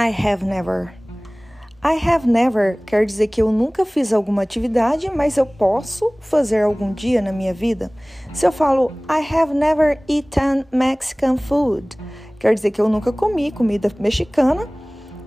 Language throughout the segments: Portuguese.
I have never. I have never quer dizer que eu nunca fiz alguma atividade, mas eu posso fazer algum dia na minha vida. Se eu falo I have never eaten Mexican food, quer dizer que eu nunca comi comida mexicana,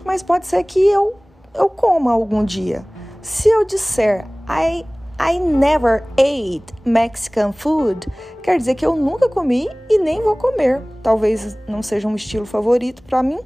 mas pode ser que eu, eu coma algum dia. Se eu disser I, I never ate Mexican food, quer dizer que eu nunca comi e nem vou comer. Talvez não seja um estilo favorito para mim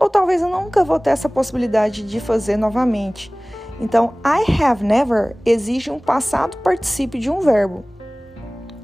ou talvez eu nunca vou ter essa possibilidade de fazer novamente. Então, I have never exige um passado particípio de um verbo.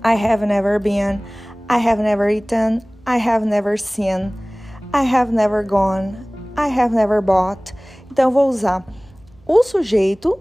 I have never been, I have never eaten, I have never seen, I have never gone, I have never bought. Então, vou usar o sujeito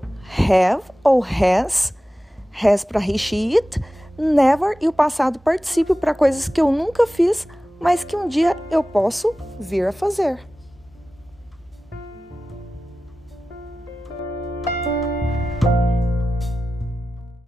have ou has, has para he, she, it, never e o passado particípio para coisas que eu nunca fiz, mas que um dia eu posso vir a fazer.